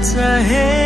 what's ahead.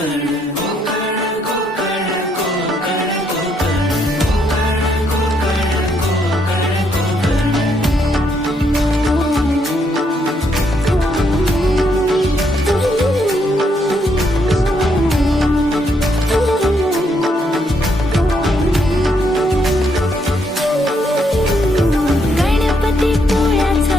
ölürüm.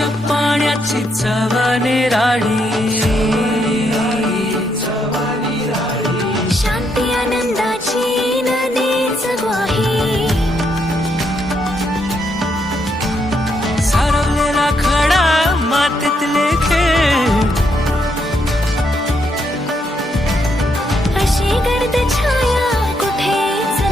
पाण्याची चव निराळी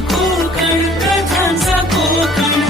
कोकण प्रथांचा कोकण.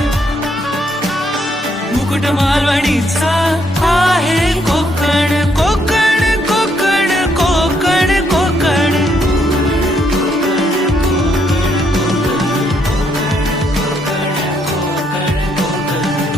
मुकुट मालवणीचा आहे कोकण. कोकण कोकण कोकण कोकण.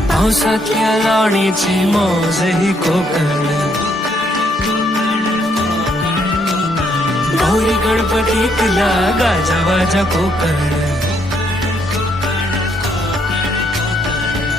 पावसातल्या लावणीची मौज ही कोकण. गौरी गाजा वाजा कोकण.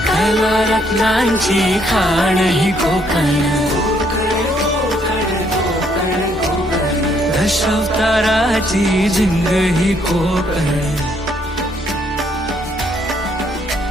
कला रत्नांची खाण ही कोकण. दशावताराची झिंग ही कोकण.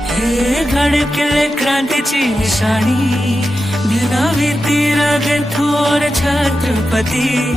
हे गडकिल्ले क्रांतीची निशाणी दिनावी तीर थोर छत्रपती.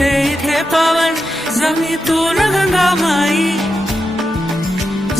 होते इथे पावन जमीतून गंगामाई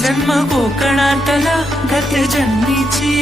जन्म कोकणातला गत जन्मीची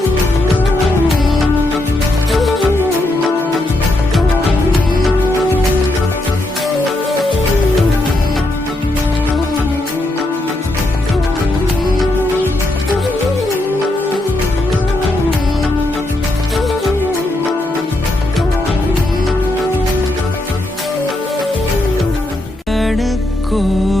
cool.